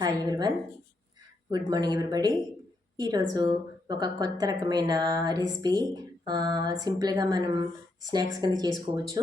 Hi everyone good morning everybody ఈరోజు ఒక కొత్త రకమైన రెసిపీ సింపుల్గా మనం స్నాక్స్ కింద చేసుకోవచ్చు.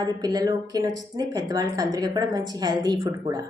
అది పిల్లలకి నచ్చుతుంది పెద్దవాళ్ళకి అందరికీ కూడా మంచి హెల్తీ ఫుడ్ కూడా.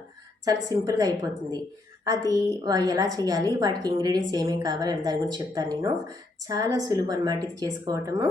చాలా సింపుల్గా అయిపోతుంది. అది ఎలా చేయాలి వాటికి ఇంగ్రీడియంట్స్ ఏమేమి కావాలి అని దాని గురించి చెప్తాను నేను. చాలా సులువు అనమాట ఇది చేసుకోవటము.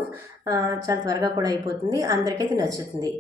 చాలా త్వరగా కూడా అయిపోతుంది అందరికైతే నచ్చుతుంది.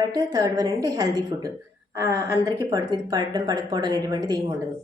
బట్ థర్డ్ వన్ అంటే హెల్తీ ఫుడ్ అందరికీ పడుతుంది పడడం పడకపోవడం అనేటువంటిది ఏమి ఉండదు.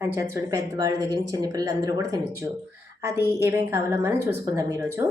అని చూడండి పెద్దవాళ్ళ దగ్గర నుంచి చిన్నపిల్లలు అందరూ కూడా తినచ్చు. అది ఏమేమి కావాలో మనం చూసుకుందాం ఈరోజు.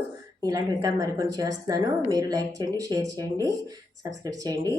ఇలాంటివి ఇంకా మరికొన్ని చేస్తున్నాను. మీరు లైక్ చేయండి షేర్ చేయండి సబ్స్క్రైబ్ చేయండి.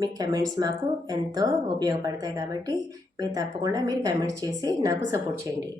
మీ కమెంట్స్ మాకు ఎంతో ఉపయోగపడతాయి కాబట్టి మీరు తప్పకుండా మీరు కమెంట్స్ చేసి నాకు సపోర్ట్ చేయండి.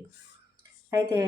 అయితే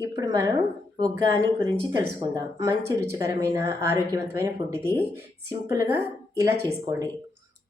ఇప్పుడు మనం ఉగ్గాని గురించి తెలుసుకుందాం. మంచి రుచికరమైన ఆరోగ్యవంతమైన ఫుడ్ ఇది. సింపుల్గా ఇలా చేసుకోండి.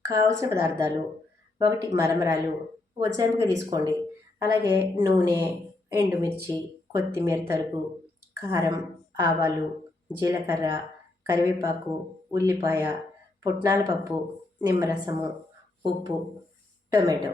కావలసిన పదార్థాలు ఒకటి మరమరాలు వజ్రామిగా తీసుకోండి. అలాగే నూనె ఎండుమిర్చి కొత్తిమీర తరుగు కారం ఆవాలు జీలకర్ర కరివేపాకు ఉల్లిపాయ పుట్నాల పప్పు నిమ్మరసము ఉప్పు టొమాటో.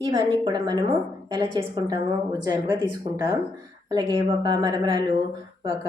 ఇవన్నీ కూడా మనము ఎలా చేసుకుంటాము ఉజ్జాయింపుగా తీసుకుంటాం. అలాగే ఒక మరమరాలు ఒక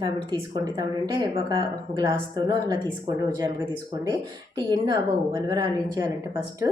తవిడు తీసుకోండి. తవిడు అంటే ఒక గ్లాస్తోనో అలా తీసుకోండి ఉజ్జాయింపుగా తీసుకోండి. అంటే ఎన్నో అవ్వవు. మరమరాలు ఏం చేయాలంటే ఫస్ట్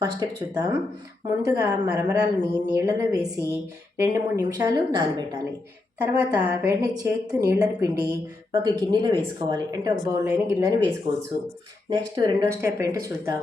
ఫస్ట్ స్టెప్ చూద్దాం. ముందుగా మరమరాలని నీళ్ళలో వేసి రెండు మూడు నిమిషాలు నానబెట్టాలి. తర్వాత వెంటనే చేతితో నీళ్ళని పిండి ఒక గిన్నెలో వేసుకోవాలి. అంటే ఒక బౌల్లో అయినా గిన్నెలో వేసుకోవచ్చు. నెక్స్ట్ రెండో స్టెప్ ఏంటో చూద్దాం.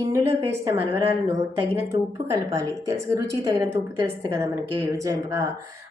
గిన్నెలో వేసిన మనవరాలను తగినంత ఉప్పు కలపాలి. తెలుసు రుచికి తగినంత ఉప్పు తెలుస్తుంది కదా మనకి ఉజ్జాయింపుగా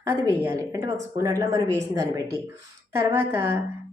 అది వేయాలి. అంటే ఒక స్పూన్ అట్లా మనం వేసిన దాన్ని బట్టి. తర్వాత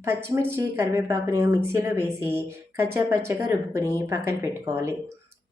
పచ్చిమిర్చి కరివేపాకుని మిక్సీలో వేసి కచ్చా పచ్చగా రుబ్బుకొని పక్కన పెట్టుకోవాలి.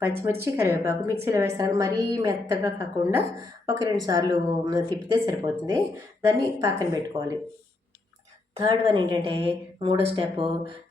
పచ్చిమిర్చి కరివేపాకు మిక్సీలో వేస్తాను మరీ మెత్తగా కాకుండా ఒక రెండు సార్లు తిప్పితే సరిపోతుంది. దాన్ని పక్కన పెట్టుకోవాలి. థర్డ్ వన్ ఏంటంటే మూడో స్టెప్.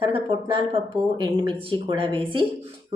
తర్వాత పుట్నాల పప్పు ఎండుమిర్చి కూడా వేసి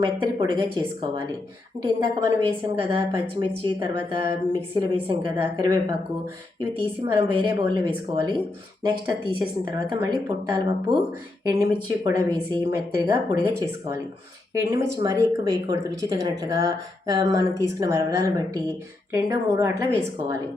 మెత్తని పొడిగా చేసుకోవాలి. అంటే ఇందాక మనం వేసాం కదా పచ్చిమిర్చి తర్వాత మిక్సీలో వేసాం కదా కరివేపాకు ఇవి తీసి మనం వేరే బౌల్లో వేసుకోవాలి. నెక్స్ట్ అది తీసేసిన తర్వాత మళ్ళీ పుట్నాల పప్పు ఎండుమిర్చి కూడా వేసి మెత్తగా పొడిగా చేసుకోవాలి. ఎండుమిర్చి మరీ ఎక్కువ వేయకూడదు రుచి తగినట్లుగా మనం తీసుకున్న మరవరాలను బట్టి రెండో మూడో అట్లా వేసుకోవాలి.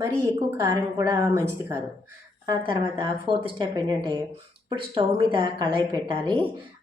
మరీ ఎక్కువ కారం కూడా మంచిది కాదు. ఆ తర్వాత ఫోర్త్ స్టెప్ ఏంటంటే ఇప్పుడు స్టవ్ మీద కళాయి పెట్టాలి.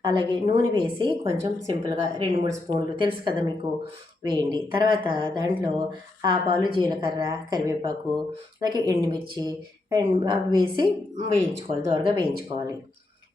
అలాగే నూనె వేసి కొంచెం సింపుల్గా రెండు మూడు స్పూన్లు తెలుసు కదా మీకు? వేయండి. తర్వాత దాంట్లో ఆపాలు జీలకర్ర కరివేపాకు అలాగే ఎండుమిర్చి అవి వేసి వేయించుకోవాలి. దోరగా వేయించుకోవాలి.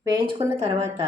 వేయించుకున్న తర్వాత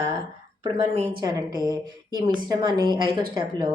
ఇప్పుడు మనం ఏం చేయాలంటే ఈ మిశ్రమాన్ని ఐదో స్టెప్లో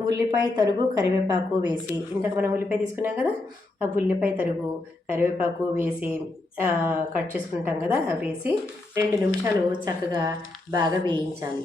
ఉల్లిపాయ తరుగు కరివేపాకు వేసి ఇంతకు మనం ఉల్లిపాయ తీసుకున్నాం కదా ఆ ఉల్లిపాయ తరుగు కరివేపాకు వేసి కట్ చేసుకుంటాం కదా అవి వేసి రెండు నిమిషాలు చక్కగా బాగా వేయించాలి.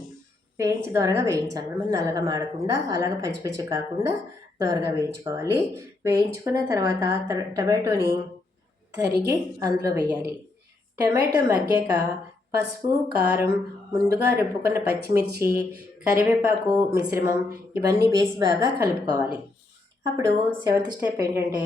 వేయించి దోరగా వేయించాలి. మనం నల్లగా మాడకుండా అలాగ పచ్చి పచ్చి కాకుండా దోరగా వేయించుకోవాలి. వేయించుకున్న తర్వాత టమాటోని తరిగి అందులో వేయాలి. టమాటో మగ్గాక పసుపు కారం ముందుగా రుబ్బుకున్న పచ్చిమిర్చి కరివేపాకు మిశ్రమం ఇవన్నీ వేసి బాగా కలుపుకోవాలి. అప్పుడు సెవెంత్ స్టెప్ ఏంటంటే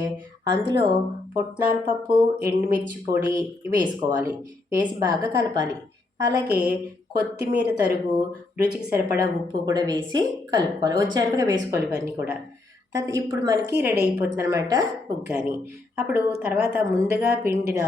అందులో పుట్నాల పప్పు ఎండుమిర్చి పొడి వేసుకోవాలి. వేసి బాగా కలపాలి. అలాగే కొత్తిమీర తరుగు రుచికి సరిపడా ఉప్పు కూడా వేసి కలుపుకోవాలి. వచ్చానుగా వేసుకోవాలి ఇవన్నీ కూడా. తర్వాత ఇప్పుడు మనకి రెడీ అయిపోతుంది అనమాట ఉగ్గాని. అప్పుడు తర్వాత ముందుగా పిండిన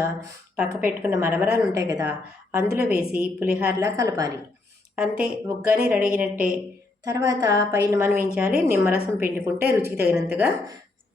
పక్క పెట్టుకున్న మరమరాలు ఉంటాయి కదా అందులో వేసి పులిహారలా కలపాలి. అంతే ఉగ్గాని రెడీ అయినట్టే. తర్వాత పైన మనం ఏం చేయాలి? నిమ్మరసం పిండుకుంటే రుచికి తగినంతగా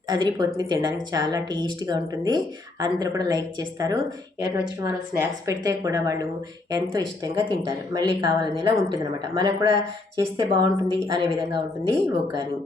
అదిరిపోతుంది తినడానికి. చాలా టేస్ట్గా ఉంటుంది. అందరూ కూడా లైక్ చేస్తారు. ఎవరిని వచ్చిన వాళ్ళు స్నాక్స్ పెడితే కూడా వాళ్ళు ఎంతో ఇష్టంగా తింటారు. మళ్ళీ కావాలనేలా ఉంటుంది అనమాట మనం కూడా చేస్తే బాగుంటుంది అనే విధంగా ఉంటుంది ఉగ్గాని.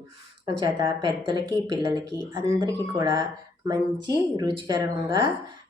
చేత పెద్దలకి పిల్లలకి అందరికీ కూడా మంచి రుచికరంగా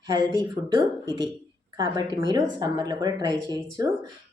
హెల్తీ ఫుడ్ ఇది. కాబట్టి మీరు సమ్మర్లో కూడా ట్రై చేయొచ్చు.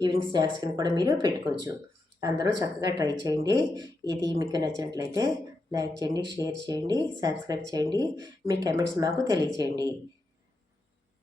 ఈవినింగ్ స్నాక్స్ కింద కూడా మీరు పెట్టుకోవచ్చు. అందరూ చక్కగా ట్రై చేయండి. ఇది మీకు నచ్చినట్లయితే లైక్ చేయండి షేర్ చేయండి సబ్స్క్రైబ్ చేయండి మీ కమెంట్స్ మాకు తెలియచేయండి.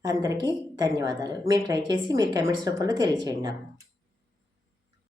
అందరికీ ధన్యవాదాలు. మీరు ట్రై చేసి మీరు కమెంట్స్ రూపంలో తెలియచేయండి నాకు.